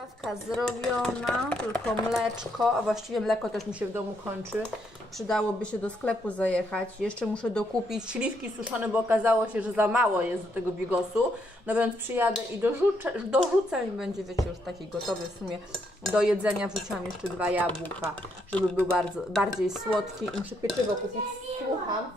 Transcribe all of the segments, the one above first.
Kawka zrobiona, tylko mleczko, a właściwie mleko też mi się w domu kończy. Przydałoby się do sklepu zajechać. Jeszcze muszę dokupić śliwki suszone, bo okazało się, że za mało jest do tego bigosu. No więc przyjadę i dorzucę, dorzucę i będzie, wiecie, już taki gotowy w sumie do jedzenia. Wrzuciłam jeszcze dwa jabłka, żeby był bardzo, bardziej słodki. I muszę pieczywo kupić. Słucham.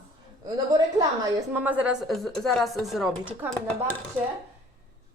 No bo reklama jest. Mama zaraz, z, zaraz zrobi. Czekamy na babcię.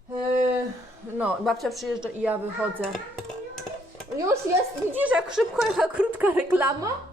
Yy, No, babcia przyjeżdża i ja wychodzę. Już jest, widzisz jak szybko, jaka krótka reklama?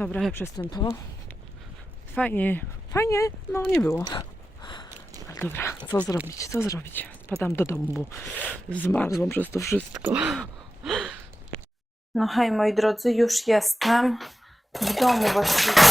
Dobra, ja przez ten po. Fajnie, fajnie, no nie było. Ale dobra, co zrobić, co zrobić? Spadam do domu, bo zmarzłam przez to wszystko. No hej moi drodzy, już jestem w domu właściwie.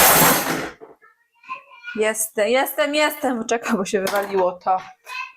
Jestem, jestem, jestem. Czekam, bo się wywaliło to.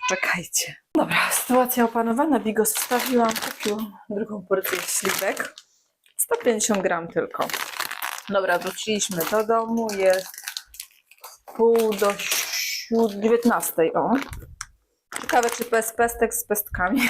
Czekajcie. Dobra, sytuacja opanowana. Bigos wstawiłam, kupiłam drugą porcję śliwek. 150 gram tylko. Dobra, wróciliśmy do domu. Jest pół do siód- 19. O. Ciekawe, czy pes, pestek z pestkami.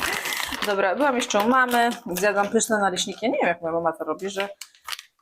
Dobra, byłam jeszcze u mamy, zjadłam pyszne naleśniki. Nie wiem, jak moja mama to robi, że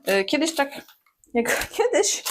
y, kiedyś tak, jak kiedyś,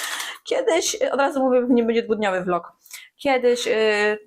kiedyś, y, od razu mówię, nie będzie dwudniowy vlog. Kiedyś, y,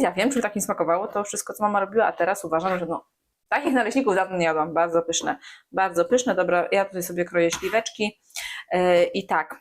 ja wiem, czy mi tak nie smakowało to wszystko, co mama robiła, a teraz uważam, że no, takich naleśników dawno nie jadłam. Bardzo pyszne, bardzo pyszne. Dobra, ja tutaj sobie kroję śliweczki. Y, I tak,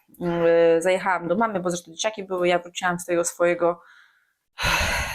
y, zajechałam do mamy, bo zresztą dzieciaki były, ja wróciłam z tego swojego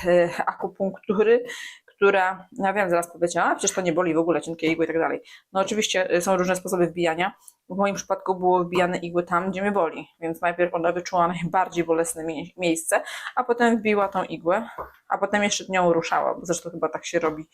y, akupunktury, która, ja wiem, zaraz powiecie, a przecież to nie boli w ogóle, cienkie igły i tak dalej. No oczywiście są różne sposoby wbijania. W moim przypadku było wbijane igły tam, gdzie mnie boli, więc najpierw ona wyczuła najbardziej bolesne mie- miejsce, a potem wbiła tą igłę, a potem jeszcze nią ruszała, bo zresztą chyba tak się robi,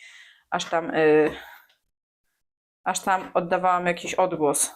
aż tam, y, aż tam oddawałam jakiś odgłos.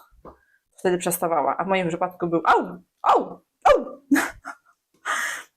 Wtedy przestawała, a w moim przypadku był au, au, au.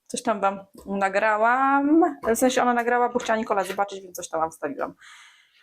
Coś tam wam nagrałam. W sensie ona nagrała, bo chciała Nikola zobaczyć, więc coś tam wam wstawiłam.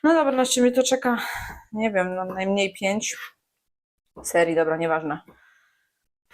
No dobra, no mnie to czeka, nie wiem, no najmniej pięć serii, dobra, nieważne.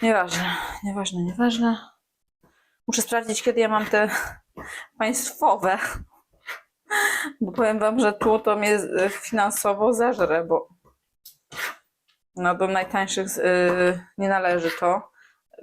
Nieważne, nieważne, nieważne. Muszę sprawdzić, kiedy ja mam te państwowe. Bo powiem wam, że tu to mnie e, finansowo zeżre, bo no do najtańszych y, nie należy to.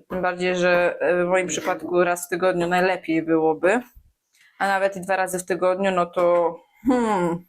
Tym bardziej, że e, w moim przypadku raz w tygodniu najlepiej byłoby, a nawet i dwa razy w tygodniu, no to hmm,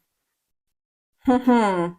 hmm, hmm.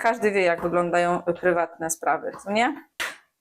Każdy wie, jak wyglądają prywatne sprawy, co nie?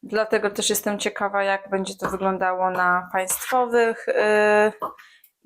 Dlatego też jestem ciekawa, jak będzie to wyglądało na państwowych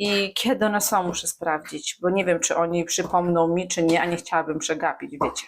i kiedy one są, muszę sprawdzić, bo nie wiem, czy oni przypomną mi, czy nie, a nie chciałabym przegapić, wiecie.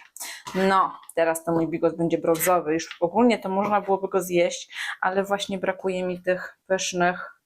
No, teraz to mój bigos będzie brązowy. Już ogólnie to można byłoby go zjeść, ale właśnie brakuje mi tych pysznych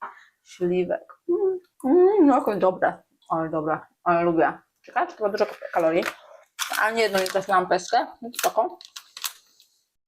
śliwek. Mm, no, dobre, ale dobre, ale lubię. Ciekawe, czy to ma dużo kalorii. Ale nie jedną trafiłam pestkę, więc spoko.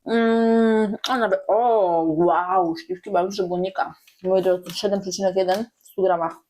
Mm, a nawet, o, wow, śliwki mają szczególnika. Mówię, to 7,1 w 100 gramach.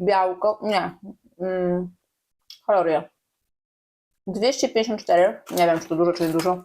Białko, nie, mm, kalorie. 254, nie wiem, czy to dużo, czy nie dużo,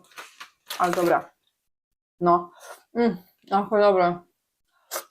ale dobra. No, mm, no, dobre.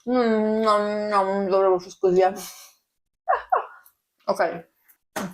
Mm, no, no, dobra, bo wszystko zjem. Okej.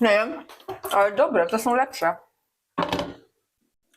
Nie wiem, ale dobre, to są lepsze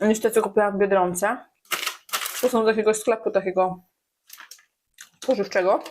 niż te, co kupiłam w Biedronce. To są z jakiegoś sklepu takiego spożywczego.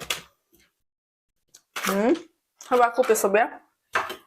Mm. Chyba kupię sobie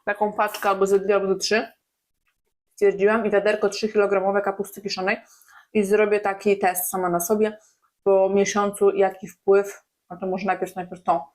taką paczkę albo ze dwie, albo ze trzy. Stwierdziłam i wiaderko 3 kg kapusty kiszonej. i zrobię taki test sama na sobie po miesiącu, jaki wpływ, a to może najpierw, najpierw to,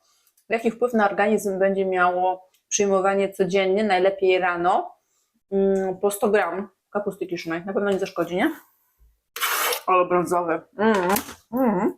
jaki wpływ na organizm będzie miało przyjmowanie codziennie, najlepiej rano, mm, po 100 gram kapusty kiszonej. Na pewno nie zaszkodzi, nie? Ale brązowy. Mm, mm.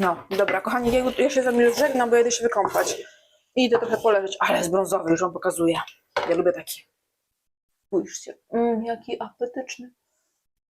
No, dobra, kochani, ja, ja się z już żegnam, bo jedę się wykąpać. I idę trochę poleżeć, ale jest brązowy, już wam pokazuję. Ja lubię taki. Spójrzcie, mm, jaki apetyczny.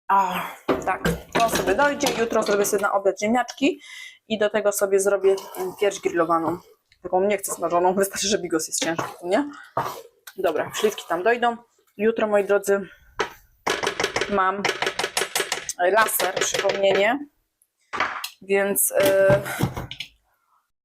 A, tak, to sobie dojdzie. Jutro zrobię sobie na obiad ziemniaczki i do tego sobie zrobię mm, pierś grillowaną. Taką nie chcę smażoną, wystarczy, że bigos jest ciężki, nie? Dobra, śliwki tam dojdą. Jutro, moi drodzy, mam laser, przypomnienie, więc yy,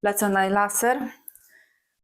lecę na laser.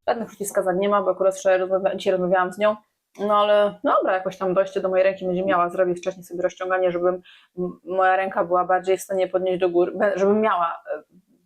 Żadnych przeciwwskazań nie ma, bo akurat rozmawia, dzisiaj rozmawiałam z nią. No ale dobra, jakoś tam dojście do mojej ręki będzie miała. Zrobię wcześniej sobie rozciąganie, żebym m- moja ręka była bardziej w stanie podnieść do góry, żebym miała,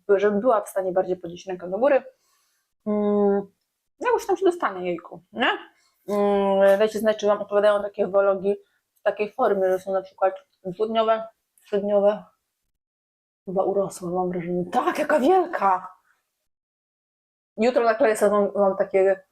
e, żebym była w stanie bardziej podnieść rękę do góry. Mm, jakoś tam się dostanie jejku, nie? Mm, dajcie znać, czy Wam odpowiadają takie vlogi w takiej formie, że są na przykład dwudniowe, trzydniowe. Chyba urosła, mam wrażenie. Tak, jaka wielka! Jutro nakleję sobie mam, mam takie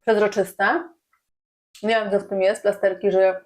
przezroczyste. Nie wiem, co w tym jest, plasterki, że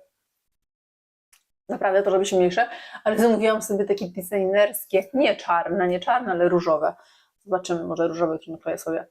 naprawdę to robi się mniejsze, ale zamówiłam sobie takie designerskie, nie czarne, nie czarne, ale różowe. Zobaczymy, może różowe nakleję sobie.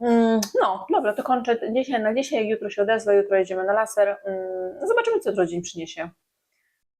Mm, No, dobra, to kończę dzisiaj na dzisiaj, jutro się odezwę, jutro jedziemy na laser. Mm, Zobaczymy, co jutro dzień przyniesie.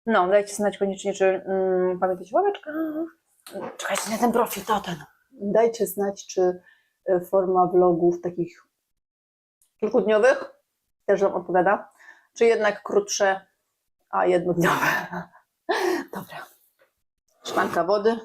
No, dajcie znać koniecznie, czy mm, pamiętacie ławeczka. Czekajcie na ten profil, to ten. Dajcie znać, czy y, forma vlogów takich kilkudniowych też Wam odpowiada, czy jednak krótsze, a jednodniowe. Dobra. Szklanka wody.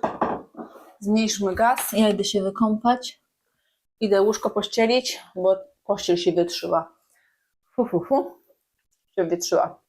Zmniejszmy gaz. Ja idę się wykąpać. Idę łóżko pościelić, bo pościel się wytrzyła. Fu, fu, fu. Się wytrzyła.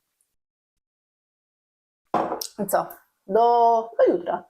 I co? Do, do jutra.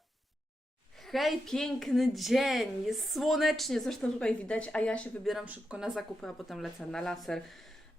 Hej, piękny dzień! Jest słonecznie, zresztą tutaj widać, a ja się wybieram szybko na zakupy, a potem lecę na laser.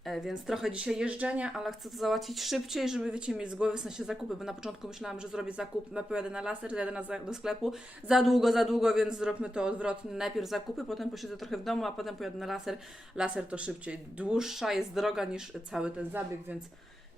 E, Więc trochę dzisiaj jeżdżenia, ale chcę to załatwić szybciej, żeby wiecie, mieć z głowy w sensie zakupy, bo na początku myślałam, że zrobię zakup, pojadę na laser, zajadę na, do sklepu. Za długo, za długo, więc zróbmy to odwrotnie. Najpierw zakupy, potem posiedzę trochę w domu, a potem pojadę na laser. Laser to szybciej. Dłuższa jest droga niż cały ten zabieg, więc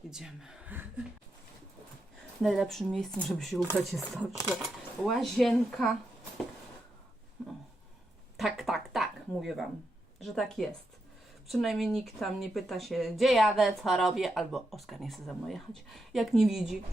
idziemy. Najlepszym miejscem, żeby się ubrać jest zawsze łazienka. No. Tak, tak, tak, mówię Wam, że tak jest. Przynajmniej nikt tam nie pyta się, gdzie jadę, co robię, albo Oskar nie chce ze mną jechać, jak nie widzi.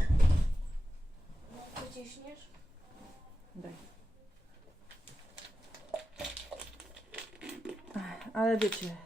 Pociśniesz? Daj. Ale wiecie,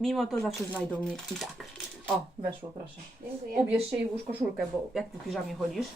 mimo to zawsze znajdą mnie i tak. O, weszło, proszę. Dziękuję. Ubierz się i włóż koszulkę, bo jak ty w piżamie chodzisz?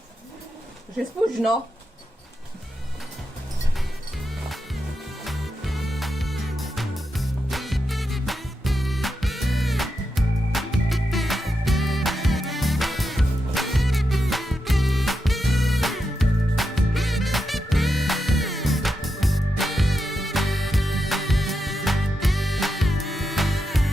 Już jest późno.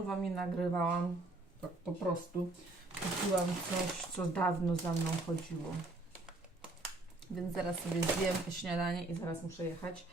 Nie nagrywałam. Tak po prostu. Kupiłam coś, co dawno za mną chodziło. Więc zaraz sobie zjem śniadanie i zaraz muszę jechać.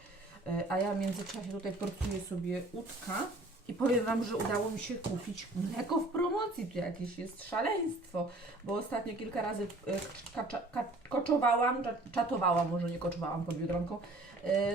E, A ja w międzyczasie tutaj porcuję sobie łódka. I powiem Wam, że udało mi się kupić mleko w promocji. Tu jakieś jest szaleństwo, bo ostatnio kilka razy e, kacza, ka, koczowałam, cza- czatowałam, może nie koczowałam pod Biedronką, e,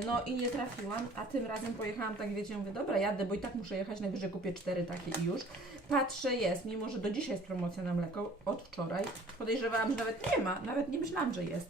no i nie trafiłam, a tym razem pojechałam, tak wiecie, mówię, dobra, jadę, bo i tak muszę jechać, najwyżej kupię cztery takie i już. Patrzę, jest, mimo że do dzisiaj jest promocja na mleko, od wczoraj. Podejrzewałam, że nawet nie ma, nawet nie myślałam, że jest.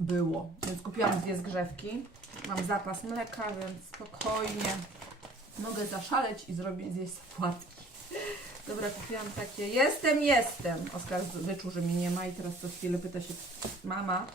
Było, więc kupiłam dwie zgrzewki. Mam zapas mleka, więc spokojnie mogę zaszaleć i zrobić zjeść płatki. Dobra, kupiłam takie. Jestem, jestem. Oskar wyczuł, że mnie nie ma i teraz co chwilę pyta się mama.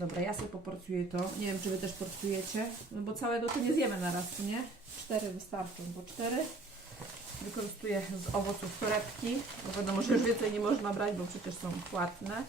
Dobra, ja sobie poporcuję to. Nie wiem, czy wy też porcujecie, no bo całego to nie zjemy na raz, nie? Cztery wystarczą, bo cztery wykorzystuję z owoców torebki, bo wiadomo, że już więcej nie można brać, bo przecież są płatne.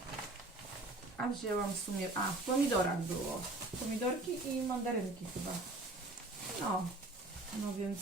A wzięłam w sumie, a w pomidorach było. Pomidorki i mandarynki chyba. No, no więc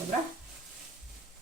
dobra.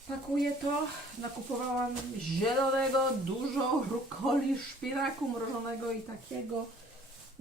Pakuję to. Nakupowałam zielonego, dużo rukoli, szpinaku mrożonego i takiego.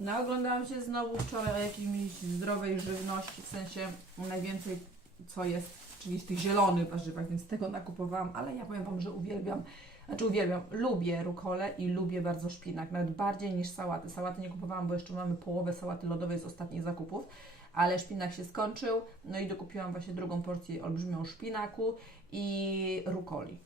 Naoglądałam się znowu wczoraj o jakiejś zdrowej żywności, w sensie najwięcej co jest, czyli z tych zielonych warzywach, więc tego nakupowałam, ale ja powiem Wam, że uwielbiam, znaczy uwielbiam, lubię rukole i lubię bardzo szpinak, nawet bardziej niż sałaty. Sałaty nie kupowałam, bo jeszcze mamy połowę sałaty lodowej z ostatnich zakupów, ale szpinak się skończył, no i dokupiłam właśnie drugą porcję olbrzymią szpinaku i rukoli.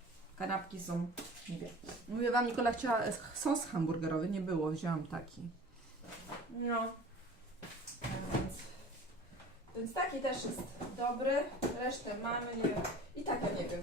Kanapki są, nie wiem. Mówię Wam, Nikola chciała sos hamburgerowy, nie było, wzięłam taki. No, więc, więc taki też jest dobry, resztę mamy, nie wiem. I tak ja nie wiem.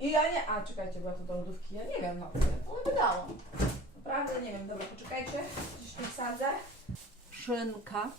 I ja nie, a czekajcie, była to do lodówki, ja nie wiem, no, to wydało. Naprawdę nie wiem, dobra, poczekajcie, gdzieś tu wsadzę. Szynka.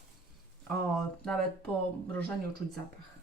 O, nawet po mrożeniu czuć zapach.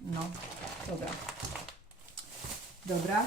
No, dobra. Dobra,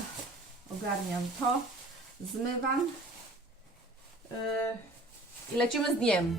ogarniam to, zmywam yy, i lecimy z dniem.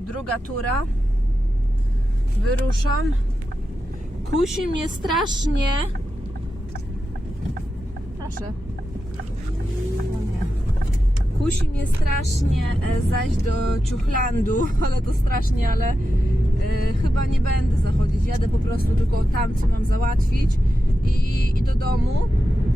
Druga tura. Wyruszam. Kusi mnie strasznie. Proszę. Kusi mnie strasznie e, zaś do Ciuchlandu, ale to strasznie, ale chyba nie będę zachodzić. Jadę po prostu tylko tam, co mam załatwić i, i do domu.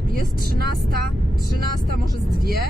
Jest 13, 13 może z dwie.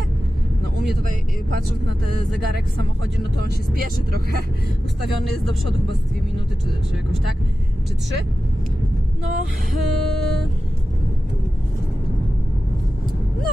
No u mnie tutaj y, patrząc na ten zegarek w samochodzie, no to on się spieszy trochę. Ustawiony jest do przodu chyba z dwie minuty, czy, czy jakoś tak, czy trzy. No, yy...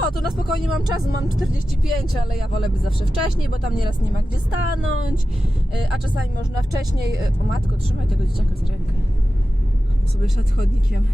no to na spokojnie mam czas, mam 45, ale ja wolę być zawsze wcześniej, bo tam nieraz nie ma gdzie stanąć, yy, a czasami można wcześniej. Yy, o matko, trzymaj tego dzieciaka za rękę. Sobie szedł chodnikiem.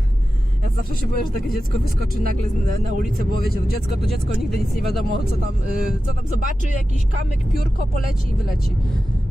Ja zawsze się boję, że takie dziecko wyskoczy nagle na, ulicę, bo wiecie, to dziecko to dziecko, nigdy nic nie wiadomo, co tam, y, co tam zobaczy, jakiś kamyk, piórko poleci i wyleci.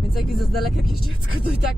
Więc jak widzę z daleka jakieś dziecko, to i tak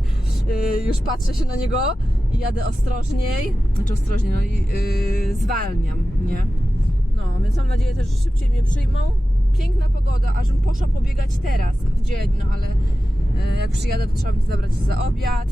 już patrzę się na niego i jadę ostrożniej, znaczy ostrożnie, no i y, zwalniam, nie? Mam nadzieję też, że szybciej mnie przyjmą. Piękna pogoda, a żebym poszła pobiegać teraz, w dzień, no ale y, jak przyjadę, to trzeba będzie zabrać się za obiad.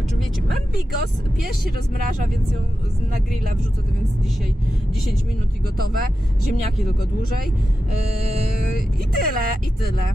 Oczywiście mam bigos, pierś się rozmraża, więc ją na grilla wrzucę, to więc dzisiaj 10 minut i gotowe. Ziemniaki tylko dłużej. Yy, I tyle, i tyle.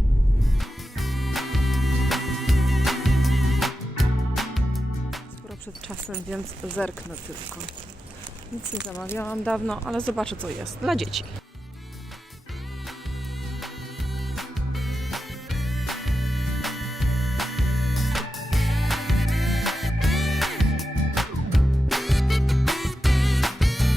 Sporo przed czasem, więc zerknę tylko. Nic nie zamawiałam dawno, ale zobaczę co jest. Dla dzieci.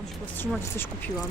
Mogłam się powstrzymać coś kupiłam.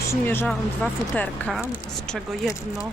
Przymierzałam dwa futerka, z czego jedno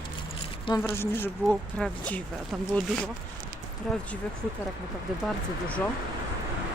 mam wrażenie, że było prawdziwe. Tam było dużo prawdziwych futerek, naprawdę bardzo dużo.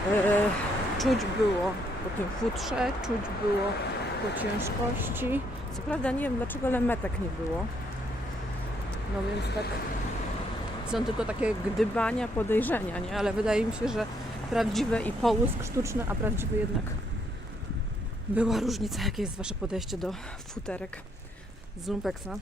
E, czuć było po tym futrze, czuć było po ciężkości. Co prawda nie wiem dlaczego lemetek nie było. No więc tak są tylko takie gdybania, podejrzenia, nie? Ale wydaje mi się, że prawdziwe i połysk sztuczny, a prawdziwy jednak była różnica. Jakie jest Wasze podejście do futerek z Lumpexa?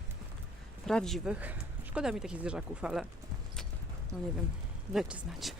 Prawdziwych. Szkoda mi takich zwierzaków, ale no nie wiem, dajcie znać.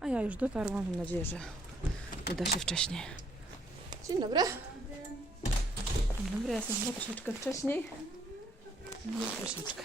A ja już dotarłam, mam nadzieję, że uda się wcześniej. Dzień dobry. Dzień dobry, ja jestem chyba troszeczkę wcześniej. No, troszeczkę.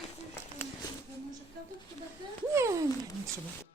Nie, nie, nie trzeba.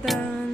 Tadam!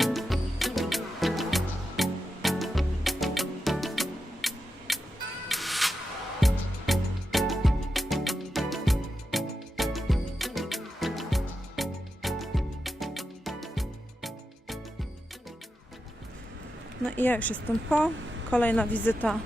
No i już jestem po. Kolejna wizyta.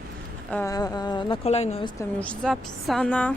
e, Na kolejną jestem już zapisana.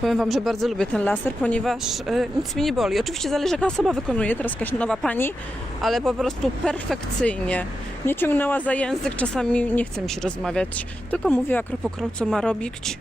Powiem Wam, że bardzo lubię ten laser, ponieważ e, nic mi nie boli. Oczywiście zależy, jaka osoba wykonuje. Teraz jakaś nowa pani, ale po prostu perfekcyjnie. Nie ciągnęła za język, czasami nie chce mi się rozmawiać. Tylko mówiła krok po kroku, co ma robić,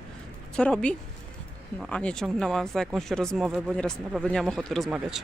co robi. No, a nie ciągnęła za jakąś rozmowę, bo nieraz naprawdę nie mam ochoty rozmawiać.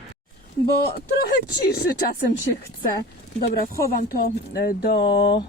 Bo trochę ciszy czasem się chce. Dobra, wchowam to e, do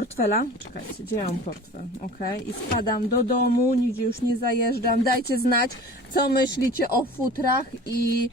portfela. Czekajcie, gdzie mam portfel? Ok, i spadam do domu, nigdzie już nie zajeżdżam. Dajcie znać, co myślicie o futrach i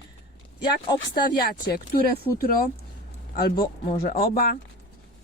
jak obstawiacie, które futro, albo może oba.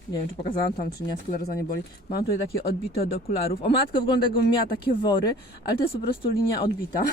Nie wiem, czy pokazałam tam, czy nie, skleroza nie boli. Mam tutaj takie odbite od okularów. O matko, wygląda jakbym miała takie wory, ale to jest po prostu linia odbita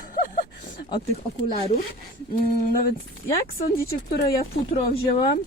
od tych okularów. Mm, No więc jak sądzicie, które ja futro wzięłam?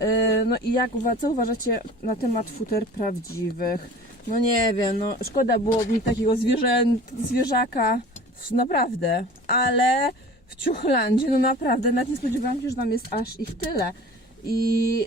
Yy, No i jak, co uważacie na temat futer prawdziwych? No nie wiem, no szkoda było mi takiego zwierzę, zwierzaka, naprawdę, ale w Ciuchlandzie, no naprawdę, nawet nie spodziewałam się, że tam jest aż ich tyle. I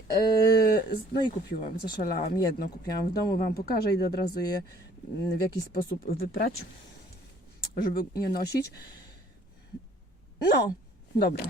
yy, no i kupiłam, zaszalałam. Jedno kupiłam w domu, wam pokażę i od razu je mm, w jakiś sposób wyprać, żeby nie nosić. No, dobra,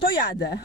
to jadę.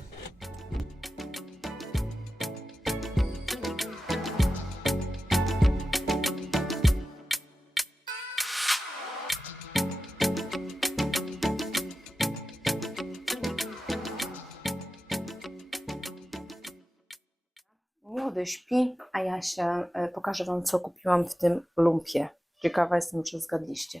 Śpi, a ja się e, pokażę Wam, co kupiłam w tym lumpie. Ciekawa jestem, czy zgadliście.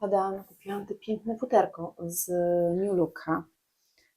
Tada, kupiłam te piękne futerko z New Looka.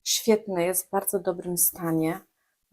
Świetne, jest w bardzo dobrym stanie,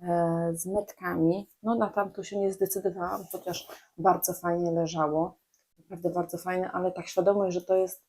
e, z metkami. No na tamto się nie zdecydowałam, chociaż bardzo fajnie leżało. Naprawdę bardzo fajne, ale tak świadomość, że to jest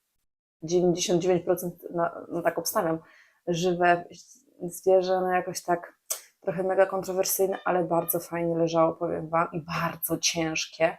99%, na, no tak obstawiam, żywe zwierzę, no jakoś tak trochę mega kontrowersyjne, ale bardzo fajnie leżało, powiem Wam, i bardzo ciężkie.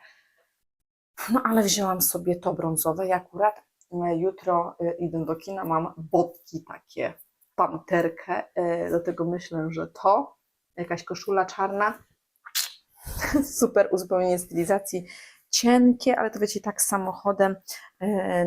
No ale wzięłam sobie to brązowe i akurat e, jutro e, idę do kina, mam botki takie, panterkę, e, do tego myślę, że to, jakaś koszula czarna, super uzupełnienie stylizacji, cienkie, ale to wiecie, tak samochodem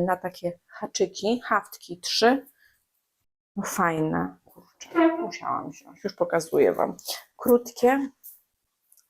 na takie haczyki, haftki trzy, no fajne, musiałam wziąć, już pokazuję Wam. Krótkie,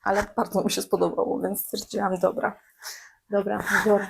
ale bardzo mi się spodobało, więc stwierdziłam, dobra, dobra, biorę.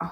O.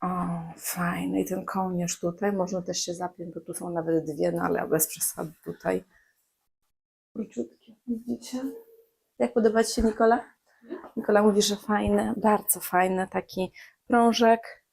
O, fajny. I ten kołnierz tutaj, można też się zapiąć, bo tu są nawet dwie, no ale bez przesady tutaj. Króciutkie, widzicie? Jak podoba Ci się Nikola? Nikola mówi, że fajny, bardzo fajny, taki prążek,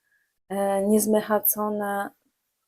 e, niezmechacone,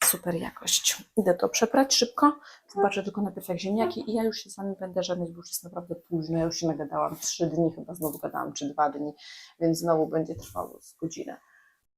super jakość. Idę to przeprać szybko, zobaczę tylko najpierw jak ziemniaki i ja już się z Wami będę żegnać, bo już jest naprawdę późno, ja już się nagadałam, trzy dni chyba znowu gadałam, czy dwa dni, więc znowu będzie trwało z godzinę,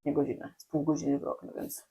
nie godzinę, z pół godziny vlog, no więc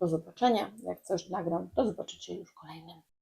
Do zobaczenia. Jak coś nagram, to zobaczycie już kolejnym.